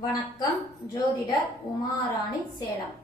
வணக்கம் ஜோதிடர் உமாராணி சேலம்.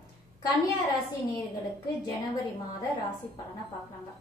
கன்னியா ராசி நேர்களுக்கு ஜனவரி மாத ராசி பலனை பார்க்கலாங்க.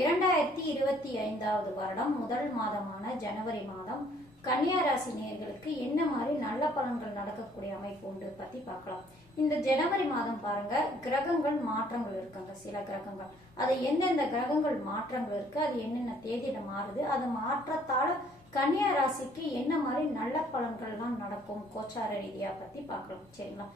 இரண்டாயிரத்தி இருபத்தி ஐந்தாவது வருடம் முதல் மாதமான ஜனவரி மாதம் கன்னியா ராசி நேர்களுக்கு என்ன மாதிரி நல்ல பலன்கள் நடக்கக்கூடிய அமைப்பு உண்டு பத்தி பார்க்கலாம். இந்த ஜனவரி மாதம் பாருங்க கிரகங்கள் மாற்றங்கள் இருக்குங்க சில கிரகங்கள். அது எந்தெந்த கிரகங்கள் மாற்றங்கள் இருக்கு அது என்னென்ன தேதியில மாறுது அது மாற்றத்தால கன்னியா ராசிக்கு என்ன மாதிரி நல்ல பலன்கள்லாம் நடக்கும்? கோச்சார ரீதியா பத்தி பார்க்கலாம். சரிங்களா?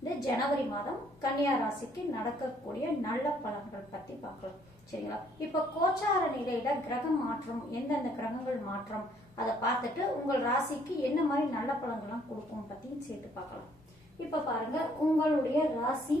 இந்த ஜனவரி மாதம் கன்னியா ராசிக்கு நடக்கக்கூடிய நல்ல பலன்கள் பத்தி பார்க்கலாம். சரிங்களா? இப்ப கோச்சார நிலையில கிரகம் மாற்றம் எந்தெந்த கிரகங்கள் மாற்றம் அதை பார்த்துட்டு உங்கள் ராசிக்கு என்ன மாதிரி நல்ல பலன்கள்லாம் கொடுக்கும் பத்தியும் சேர்த்து பார்க்கலாம். இப்ப பாருங்க உங்களுடைய ராசி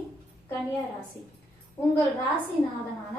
கன்னியா ராசி. உங்கள் ராசிநாதனான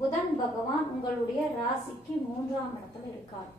புதன் பகவான் உங்களுடைய ராசிக்கு மூன்றாம் இடத்துல இருக்கார்.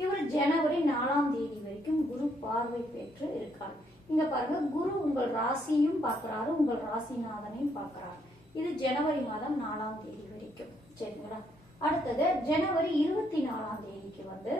இவர் ஜனவரி நாலாம் தேதி வரைக்கும் குரு பார்வை பெற்று இருக்கார். இங்க பாருங்க குரு உங்கள் ராசியும் பார்க்கிறாரு உங்கள் ராசிநாதனையும் பார்க்கறாரு. இது ஜனவரி மாதம் நாலாம் தேதி வரைக்கும். சரிங்களா? அடுத்தது ஜனவரி இருபத்தி நாலாம் தேதிக்கு வந்து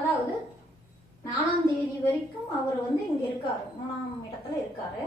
அதாவது நாலாம் தேதி வரைக்கும் அவர் வந்து இங்க இருக்காரு மூணாம் இடத்துல இருக்காரு.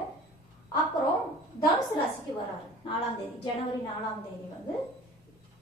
அப்புறம் தனுசு ராசிக்கு வராரு நாலாம் தேதி ஜனவரி நாலாம் தேதி வந்து.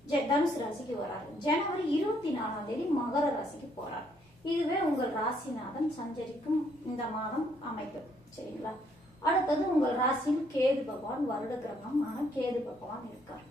தனுசு ராசிக்கு வராரு. ஜனவரி இருபத்தி நாலாம் தேதி மகர ராசிக்கு போறாரு. இதுவே உங்கள் ராசிநாதன் சஞ்சரிக்கும் இந்த மாதம் அமைப்பு. சரிங்களா? அடுத்தது உங்கள் ராசியில் கேது பகவான் வருட கிரகம் ஆன கேது பகவான் இருக்கார்.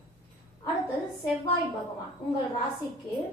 அடுத்தது செவ்வாய் பகவான். உங்கள் ராசிக்கு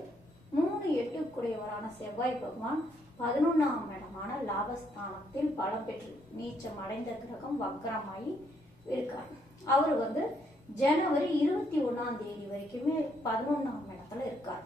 மூணு எட்டுக்குடையவரான செவ்வாய் பகவான் பதினொன்னாம் இடமான லாபஸ்தானத்தில் பலம் பெற்று நீச்சம் அடைந்த கிரகம் வக்ரமாயி இருக்கார். அவர் வந்து ஜனவரி இருபத்தி ஒன்றாம் தேதி வரைக்குமே பதினொன்னாம் இடத்துல இருக்கார்.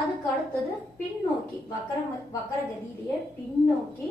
அதுக்கு அடுத்தது பின்னோக்கி வக்கர வக்கரகதியிலேயே பின்னோக்கி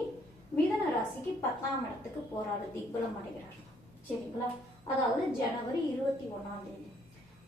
மிதன ராசிக்கு பத்தாம் இடத்துக்கு போறாரு திக்பலம் அடைகிறார். சரிங்களா? அதாவது ஜனவரி இருபத்தி ஒன்றாம் தேதி.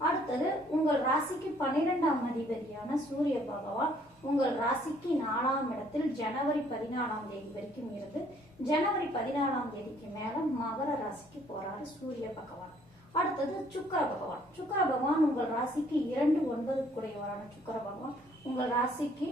அடுத்தது உங்கள் ராசிக்கு பன்னிரெண்டாம் அதிபதியான சூரிய பகவான் உங்கள் ராசிக்கு நாலாம் இடத்தில் ஜனவரி பதினாலாம் தேதி வரைக்கும் இருந்து ஜனவரி பதினாலாம் தேதிக்கு மேல மகர ராசிக்கு போறாரு சூரிய பகவான். அடுத்தது சுக்கர பகவான். சுக்கர பகவான் உங்கள் ராசிக்கு இரண்டு ஒன்பது குடையவரான சுக்கர பகவான். உங்கள் ராசிக்கு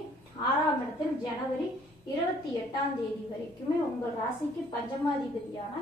ஆறாம் இடத்தில் ஜனவரி இருபத்தி எட்டாம் தேதி வரைக்குமே உங்கள் ராசிக்கு பஞ்சமாதிபதியான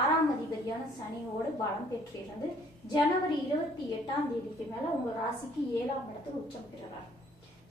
ஆறாம் அதிபதியான சனியோடு பலம் பெற்றிருந்து ஜனவரி இருபத்தி எட்டாம் தேதிக்கு மேல உங்கள் ராசிக்கு ஏழாம் இடத்தில் உச்சம் பெறுகிறார்.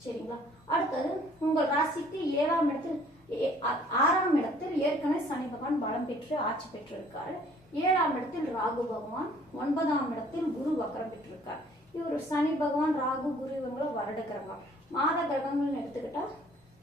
சரிங்களா? அடுத்தது உங்கள் ராசிக்கு ஏழாம் இடத்தில் ஆறாம் இடத்தில் ஏற்கனவே சனி பகவான் பலம் பெற்று ஆட்சி பெற்றிருக்காரு. ஏழாம் இடத்தில் ராகு பகவான் ஒன்பதாம் இடத்தில் குரு வக்கரம் பெற்றிருக்கார். இவர் சனி பகவான் ராகு குரு இவங்கள வருட கிரகம் மாத கிரகங்கள்னு எடுத்துக்கிட்டா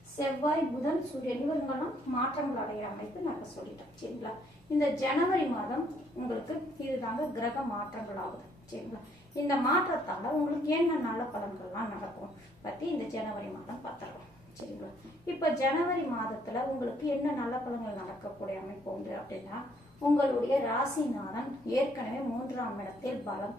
செவ்வாய் புதன் சூரியன் இவங்கெல்லாம் மாற்றங்கள் அடைய அமைப்பு நாங்க சொல்லிட்டோம் சரிங்களா? இந்த ஜனவரி மாதம் உங்களுக்கு இதுதாங்க கிரக மாற்றங்கள் ஆகுது சரிங்களா? இந்த மாற்றத்தால உங்களுக்கு என்ன நல்ல பலன்கள்லாம் நடக்கும்? பத்தி இந்த ஜனவரி மாதம் பார்த்துடலாம். சரிங்களா? இப்ப ஜனவரி மாதத்துல உங்களுக்கு என்ன நல்ல பலன்கள் நடக்கக்கூடிய அமைப்பு உண்டு அப்படின்னா உங்களுடைய ராசிநாதன் ஏற்கனவே மூன்றாம் இடத்தில் பலம்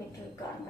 பெற்றிருக்காங்க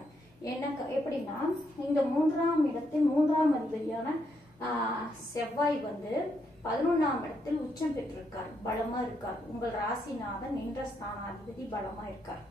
என்ன எப்படின்னா இந்த மூன்றாம் இடத்தில் மூன்றாம் அதிபதியான செவ்வாய் வந்து பதினொன்றாம் இடத்தில் உச்சம் பெற்றிருக்கார் பலமா இருக்கார். உங்கள் ராசிநாதன் நின்ற ஸ்தானாதிபதி பலமா இருக்கார்.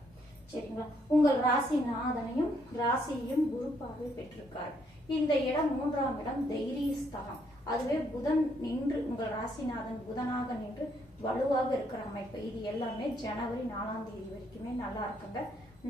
சரிங்களா? உங்கள் ராசிநாதனையும் ராசியையும் குரு பார்வை பெற்றிருக்கார். இந்த இடம் மூன்றாம் இடம் தைரிய ஸ்தானம். அதுவே புதன் நின்று உங்கள் ராசிநாதன் புதனாக நின்று வலுவாக இருக்கிற அமைப்பு. இது எல்லாமே ஜனவரி நாலாம் தேதி வரைக்குமே நல்லா இருக்குங்க.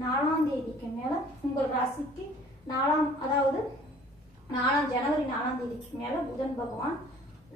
நாலாம் தேதிக்கு மேல உங்கள் ராசிக்கு நாலாம் அதாவது நாலாம் ஜனவரி நாலாம் தேதிக்கு மேல புதன் பகவான்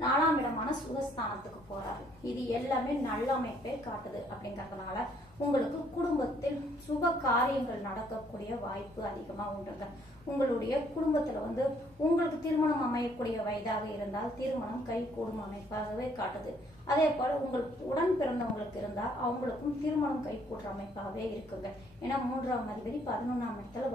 நாலாம் இடமான சுகஸ்தானத்துக்கு போறாரு. இது எல்லாமே நல்ல அமைப்பை காட்டுது அப்படிங்கறதுனால உங்களுக்கு குடும்பத்தில் சுப காரியங்கள் நடக்கக்கூடிய வாய்ப்பு அதிகமாக உண்டுங்க. உங்களுடைய குடும்பத்தில் வந்து உங்களுக்கு திருமணம் அமையக்கூடிய வயதாக இருந்தால் திருமணம் கை கூடும் அமைப்பாகவே காட்டுது. அதே போல உங்களுக்கு உடன் பிறந்தவங்களுக்கு இருந்தால் அவங்களுக்கும் திருமணம் கை கூடுற அமைப்பாகவே இருக்குங்க. ஏன்னா மூன்றாம் அதிபதி பதினொன்றாம் இடத்துல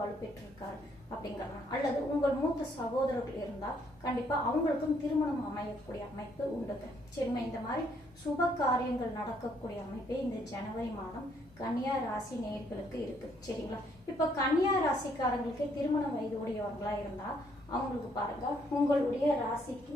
வலுப்பெற்றிருக்காரு. அப்படிங்கிறனால அல்லது உங்கள் மூத்த சகோதரர்கள் இருந்தால் கண்டிப்பா அவங்களுக்கும் திருமணம் அமையக்கூடிய அமைப்பு உண்டுங்க சரிம்மா இந்த மாதிரி சுப காரியங்கள் நடக்கக்கூடிய அமைப்பே இந்த ஜனவரி மாதம் கன்னியா ராசி நேர்களுக்கு இருக்கு. சரிங்களா? இப்ப கன்னியா ராசிக்காரங்களுக்கு திருமண வயது உடையவங்களா இருந்தா அவங்களுக்கு பாருங்க உங்களுடைய ராசிக்கு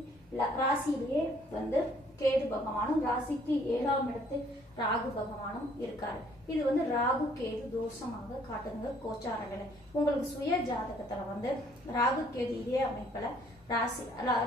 ராசியிலேயே வந்து கேது பகவானும் ராசிக்கு ஏழாம் இடத்து ராகு பகவானும் இருக்காரு. இது வந்து ராகு கேது தோஷமாக காட்டுதுங்க கோச்சார நிலை உங்களுக்கு சுய ஜாதகத்துல வந்து ராகு கேது இதே அமைப்புல ராசி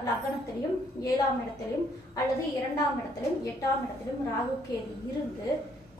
லக்னத்திலையும் ஏழாம் இடத்திலையும் அல்லது இரண்டாம் இடத்திலையும் எட்டாம் இடத்திலையும் ராகு கேது இருந்து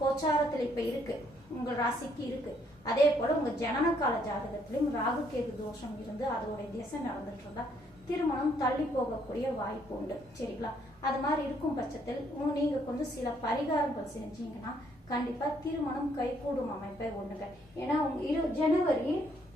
கோச்சாரத்தில் இப்ப இருக்கு. உங்க ராசிக்கு இருக்கு. அதே போல உங்க ஜனன கால ஜாதகத்திலும் ராகு கேது தோஷம் இருந்து அதோடைய திசை நடந்துட்டு இருந்தா திருமணம் தள்ளி போகக்கூடிய வாய்ப்பு உண்டு. சரிங்களா? அது மாதிரி இருக்கும் பட்சத்தில் நீங்கள் நீங்க கொஞ்சம் சில பரிகாரங்கள் செஞ்சீங்கன்னா கண்டிப்பா திருமணம் கைகூடும் அமைப்பை ஒண்ணுங்க ஏன்னா இரு ஜனவரி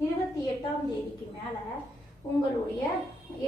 இருபத்தி எட்டாம் தேதிக்கு மேல உங்களுடைய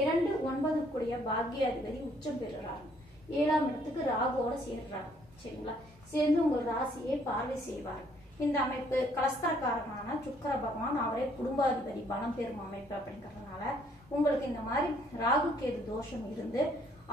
இரண்டு ஒன்பதுக்குரிய பாக்கியாதிபதி உச்சம் பெறுறாரு. ஏழாம் இடத்துக்கு ராகுவோட சேர்றாரு. சரிங்களா? சேர்ந்து உங்கள் ராசியை பார்வை செய்வார். இந்த அமைப்பு கலஸ்தரக்காரனான சுக்கர பகவான் அவரே குடும்பாதிபதி பலம் பெறும் அமைப்பு அப்படிங்கறதுனால உங்களுக்கு இந்த மாதிரி ராகு கேது தோஷம் இருந்து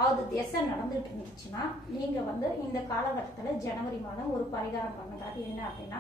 அது திசை நடந்துட்டு இருந்துச்சுன்னா நீங்க வந்து இந்த காலகட்டத்துல ஜனவரி மாதம் ஒரு பரிகாரம் பண்ணுங்க. அது என்ன அப்படின்னா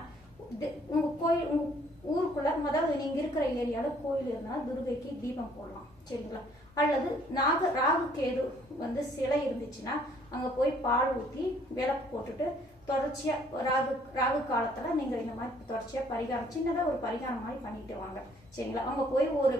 உங்க கோயில் உங்க ஊருக்குள்ள அதாவது நீங்க இருக்கிற ஏரியால கோயில் இருந்தா துர்கைக்கு தீபம் போடலாம் சரிங்களா? அல்லது நாக ராகு கேது வந்து சிலை இருந்துச்சுன்னா அங்க போய் பால் ஊற்றி விளக்கு போட்டுட்டு தொடர்ச்சியாக ராகு ராகு காலத்தில் நீங்கள் இந்த மாதிரி தொடர்ச்சியாக பரிகாரம் சின்னதாக ஒரு பரிகாரம் மாதிரி பண்ணிட்டு வாங்க. சரிங்களா? அவங்க போய் ஒரு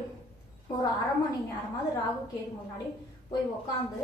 ஒரு அரை மணி நேரமாவது ராகு கேது முன்னாடி போய் உக்காந்து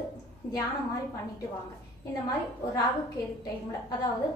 தியானம் மாதிரி பண்ணிட்டு வாங்க. இந்த மாதிரி ஒரு ராகு கேது டைமில் அதாவது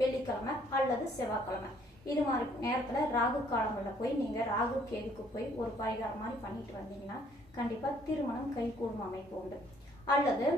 வெள்ளிக்கிழமை அல்லது செவ்வாய்க்கிழமை. இது மாதிரி நேரத்தில் ராகு காலங்களில் போய் நீங்கள் ராகு கேதுக்கு போய் ஒரு பரிகாரம் மாதிரி பண்ணிட்டு வந்தீங்கன்னா கண்டிப்பாக திருமணம் கைகூடும் அமைப்பு உண்டு. அல்லது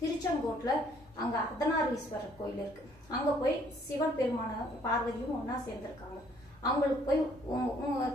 திருச்செங்கோட்டில் அங்கே அர்த்தநாரீஸ்வரர் கோயில் இருக்குது அங்கே போய் சிவன் பெருமான பார்வதியும் ஒன்றா சேர்ந்துருக்காங்க. அவங்களுக்கு போய்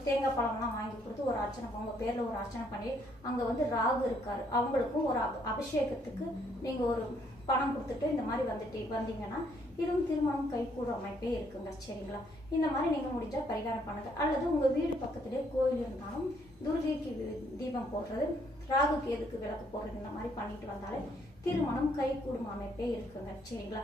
தேங்காய் பழம்லாம் வாங்கி கொடுத்து ஒரு அர்ச்சனை உங்கள் பேரில் ஒரு அர்ச்சனை பண்ணி அங்கே வந்து ராகு இருக்கார். அவங்களுக்கும் ஒரு அபிஷேகத்துக்கு நீங்கள் ஒரு பணம் கொடுத்துட்டு இந்த மாதிரி வந்துட்டு வந்தீங்கன்னா இதுவும் திருமணம் கைகூடும் அமைப்பே இருக்குங்க. சரிங்களா? இந்த மாதிரி நீங்கள் முடிஞ்சால் பரிகாரம் பண்ணுங்க. அல்லது உங்கள் வீடு பக்கத்திலே கோயில் இருந்தாலும் துர்கைக்கு தீபம் போடுறது ராகு கேதுக்கு விளக்கு போடுறது இந்த மாதிரி பண்ணிட்டு வந்தாலே திருமணம் கைகூடும் அமைப்பே இருக்குங்க. சரிங்களா?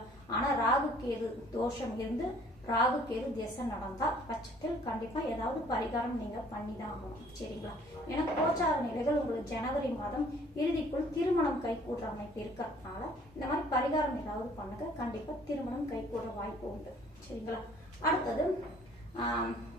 ஆனால் ராகு கேது தோஷம் இருந்து ராகு கேது திசை நடந்தால் பட்சத்தில் கண்டிப்பாக ஏதாவது பரிகாரம் நீங்கள் பண்ணி தான் ஆகணும். சரிங்களா? ஏன்னா கோச்சார நிலைகள் உங்களுக்கு ஜனவரி மாதம் இறுதிக்குள் திருமணம் கைகூடுற அமைப்பு இருக்கிறதுனால இந்த மாதிரி பரிகாரம் ஏதாவது பண்ணுங்க. கண்டிப்பாக திருமணம் கைகூட வாய்ப்பு உண்டு. சரிங்களா? அடுத்தது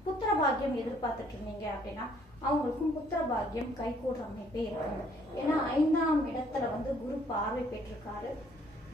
புத்திர பாக்கியம் எதிர்பார்த்துட்டு இருந்தீங்க அப்படின்னா அவங்களுக்கும் புத்திர பாக்கியம் கைகூடுற அமைப்பே இருக்குங்க. ஏன்னா ஐந்தாம் இடத்துல வந்து குரு பார்வை பெற்றிருக்காரு.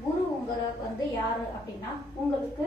குரு உங்களை வந்து யாரு அப்படின்னா உங்களுக்கு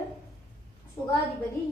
சுகாதிபதி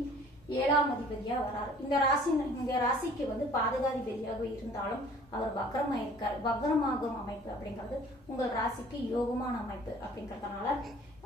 ஏழாம் அதிபதியா வராரு. இந்த ராசி இந்த ராசிக்கு வந்து பாதகாதிபதியாக இருந்தாலும் அவர் வக்ரமாயிருக்கார். வக்ரமாகும் அமைப்பு அப்படிங்கிறது உங்கள் ராசிக்கு யோகமான அமைப்பு அப்படிங்கிறதுனால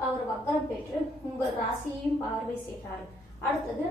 அவர் வக்ரம் பெற்று உங்கள் ராசியையும் பார்வை செய்தார். அடுத்தது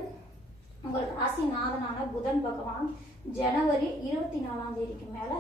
உங்கள் ராசி நாதனான புதன் பகவான் ஜனவரி இருபத்தி நாலாம் தேதிக்கு மேல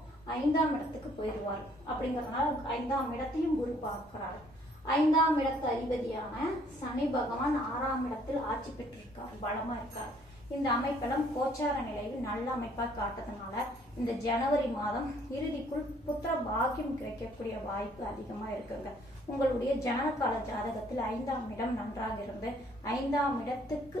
ஐந்தாம் இடத்துக்கு போயிடுவார். அப்படிங்கிறதுனால ஐந்தாம் இடத்தையும் குரு பார்க்கிறார். ஐந்தாம் இடத்து அதிபதியான சனி பகவான் ஆறாம் இடத்தில் ஆட்சி பெற்றிருக்கார் பலமா இருக்கார். இந்த அமைப்பெல்லாம் கோச்சார நிலையில் நல்ல அமைப்பாக காட்டுறதுனால இந்த ஜனவரி மாதம் இறுதிக்குள் புத்திர பாக்கியம் கிடைக்கக்கூடிய வாய்ப்பு அதிகமாக இருக்குங்க. உங்களுடைய ஜனனகால ஜாதகத்தில் ஐந்தாம் இடம் நன்றாக இருந்து ஐந்தாம் இடத்துக்கு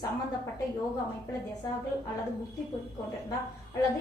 சம்பந்தப்பட்ட யோக அமைப்பில் திசாக்கள் அல்லது புத்தி போய் கொண்டிருந்தா அல்லது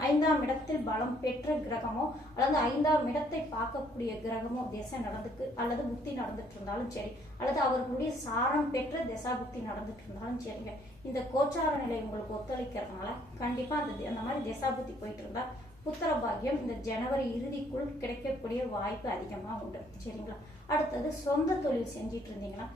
ஐந்தாம் இடத்தில் பலம் பெற்ற கிரகமோ? அல்லது ஐந்தாம் இடத்தை பார்க்கக்கூடிய கிரகமோ திசை நடந்துக்கு அல்லது புத்தி நடந்துட்டு இருந்தாலும் சரி அல்லது அவர்களுடைய சாரம் பெற்ற திசா புத்தி நடந்துட்டு இருந்தாலும் சரிங்க. இந்த கோச்சார நிலை உங்களுக்கு ஒத்துழைக்கிறதுனால கண்டிப்பா அந்த தி- அந்த மாதிரி திசா புத்தி போயிட்டு இருந்தா புத்திர பாக்கியம் இந்த ஜனவரி இறுதிக்குள் கிடைக்கக்கூடிய வாய்ப்பு அதிகமாக உண்டு. சரிங்களா? அடுத்தது சொந்த தொழில் செஞ்சிட்டு இருந்தீங்கன்னா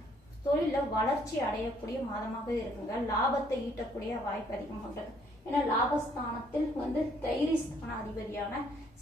தொழில வளர்ச்சி அடையக்கூடிய மாதமாக இருக்குங்க. லாபத்தை ஈட்டக்கூடிய வாய்ப்பு அதிகமாக உண்டு ஏன்னா லாபஸ்தானத்தில் வந்து தைரிஸ்தான அதிபதியான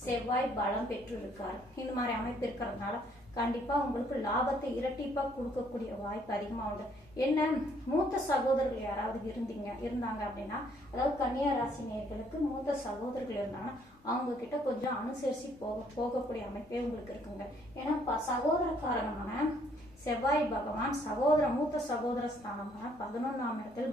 செவ்வாய் பலம் பெற்று இருக்காரு இந்த மாதிரி அமைப்பு இருக்கிறதுனால கண்டிப்பாக உங்களுக்கு லாபத்தை இரட்டிப்பா கொடுக்கக்கூடிய வாய்ப்பு அதிகமாக உண்டு. என்ன? மூத்த சகோதரர்கள் யாராவது இருந்தீங்க இருந்தாங்க அப்படின்னா அதாவது கன்னியா ராசி நேர்களுக்கு மூத்த சகோதரர்கள் இருந்தாங்கன்னா அவங்க கிட்ட கொஞ்சம் அனுசரிச்சு போக போகக்கூடிய அமைப்பே உங்களுக்கு இருக்குங்க. ஏன்னா ப- சகோதர காரணமான செவ்வாய் பகவான் சகோதர மூத்த சகோதர ஸ்தானமான பதினொன்றாம் இடத்தில்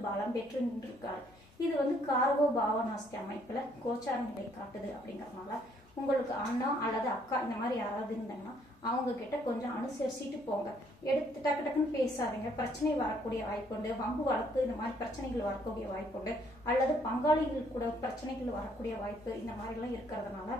பலம் பெற்று நின்றிருக்காரு. இது வந்து கார்கோ பாவனாஸ்தி அமைப்புல கோச்சார நிலை காட்டுது அப்படிங்கறதுனால உங்களுக்கு அண்ணா அல்லது அக்கா இந்த மாதிரி யாராவது இருந்தாங்கன்னா அவங்க கிட்ட கொஞ்சம் அனுசரிச்சுட்டு போங்க. எடுத்து டக்கு டக்குன்னு பேசாதீங்க. பிரச்சனை வரக்கூடிய வாய்ப்புண்டு வம்பு வழக்கு இந்த மாதிரி பிரச்சனைகள் வரக்கூடிய வாய்ப்புண்டு அல்லது பங்காளிகள் கூட பிரச்சனைகள் வரக்கூடிய வாய்ப்பு இந்த மாதிரிலாம் இருக்கிறதுனால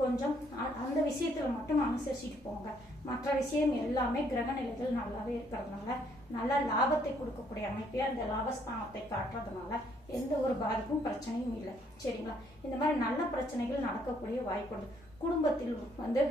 கொஞ்சம் அந்த விஷயத்துல மட்டும் அனுசரிச்சுட்டு போங்க. மற்ற விஷயம் எல்லாமே கிரக நிலைகள் நல்லாவே இருக்கிறதுனால நல்ல லாபத்தை கொடுக்கக்கூடிய அமைப்பே அந்த லாபஸ்தானத்தை காட்டுறதுனால எந்த ஒரு பாதிப்பும் பிரச்சனையும் இல்லை. சரிங்களா? இந்த மாதிரி நல்ல பிரச்சனைகள் நடக்கக்கூடிய வாய்ப்புண்டு குடும்பத்தில் வந்து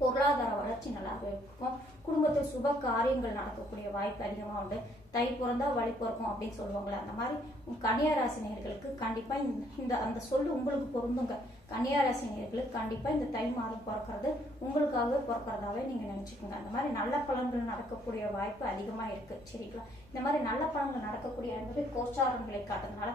பொருளாதார வளர்ச்சி நல்லாவே இருக்கும். குடும்பத்தில் சுப காரியங்கள் நடக்கக்கூடிய வாய்ப்பு அதிகமாக உண்டு தை பிறந்தா வழி பிறக்கும் அப்படின்னு சொல்லுவாங்களே அந்த மாதிரி கன்னியாராசி நேர்களுக்கு கண்டிப்பாக இந்த இந்த அந்த சொல்லு உங்களுக்கு பொருந்துங்க. கன்னியாராசி நேர்களுக்கு கண்டிப்பாக இந்த தை மாதம் பிறக்கிறது உங்களுக்காகவே பிறக்கிறதாவே நீங்கள் நினச்சிக்கோங்க. அந்த மாதிரி நல்ல பலன்கள் நடக்கக்கூடிய வாய்ப்பு அதிகமாக இருக்குது சரிங்களா? இந்த மாதிரி நல்ல பலன்கள் நடக்கக்கூடிய என்பது கோச்சாரங்களை காட்டுறதுனால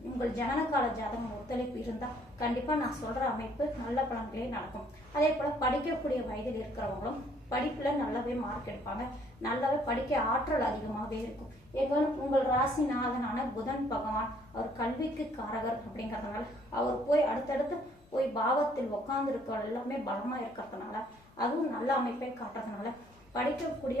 உங்கள் ஜனனகால ஜாதகம் ஒத்துழைப்பு இருந்தால் கண்டிப்பாக நான் சொல்கிற அமைப்பு நல்ல பலன்களே நடக்கும். அதே போல் படிக்கக்கூடிய வயதில் இருக்கிறவங்களும் படிப்பில் நல்லாவே மார்க் எடுப்பாங்க. நல்லாவே படிக்க ஆற்றல் அதிகமாகவே இருக்கும். ஏன்னா உங்கள் ராசிநாதனான புதன் பகவான் அவர் கல்விக்கு காரகர் அப்படிங்கிறதுனால அவர் போய் அடுத்தடுத்து போய் பாவத்தில் உட்கார்ந்து எல்லாமே பலமாக இருக்கிறதுனால அதுவும் நல்ல அமைப்பை காட்டுறதுனால படிக்கக்கூடிய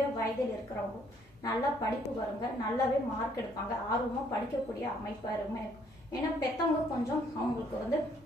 வயதில் இருக்கிறவங்களும் நல்லா படிப்பு வருங்க நல்லாவே மார்க் எடுப்பாங்க. ஆர்வமாக படிக்கக்கூடிய அமைப்பாக இருக்கும் ஏன்னா பெற்றவங்க கொஞ்சம் அவங்களுக்கு வந்து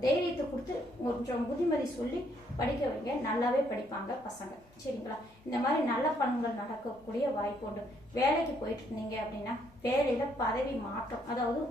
தைரியத்தை கொடுத்து கொஞ்சம் புத்திமதி சொல்லி படிக்க வைங்க. நல்லாவே படிப்பாங்க பசங்க. சரிங்களா? இந்த மாதிரி நல்ல பலன்கள் நடக்கக்கூடிய வாய்ப்பு உண்டு. வேலைக்கு போயிட்டு இருந்தீங்க அப்படின்னா வேலையில பதவி மாற்றம் அதாவது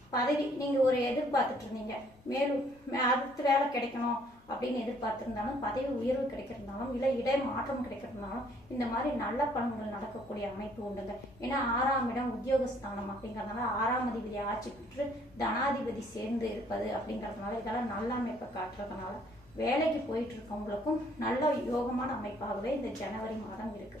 பதவி நீங்கள் ஒரு எதிர்பார்த்துட்டு இருந்தீங்க. மேலும் மே- அடுத்த வேலை கிடைக்கணும். அப்படின்னு எதிர்பார்த்திருந்தாலும் பதவி உயர்வு கிடைக்கிறதுனாலும் இல்லை இடை மாற்றம் கிடைக்கிறதுனாலும் இந்த மாதிரி நல்ல பலன்கள் நடக்கக்கூடிய அமைப்பு உண்டுங்க. ஏன்னா ஆறாம் இடம் உத்தியோகஸ்தானம் அப்படிங்கிறதுனால ஆறாம் அதிபதி ஆட்சி பெற்று தனாதிபதி சேர்ந்து இருப்பது அப்படிங்கிறதுனால இதெல்லாம் நல்ல அமைப்பை காட்டுறதுனால வேலைக்கு போயிட்டு இருக்கவங்களுக்கும் நல்ல யோகமான அமைப்பாகவே இந்த ஜனவரி மாதம் இருக்கு.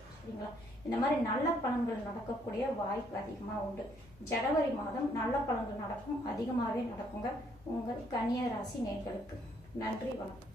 சரிங்களா? இந்த மாதிரி நல்ல பலன்கள் நடக்கக்கூடிய வாய்ப்பு அதிகமாக உண்டு. ஜனவரி மாதம் நல்ல பலன்கள் நடக்கும் அதிகமாகவே நடக்குங்க. உங்கள் கன்னியா ராசி நேர்களுக்கு. நன்றி வணக்கம்.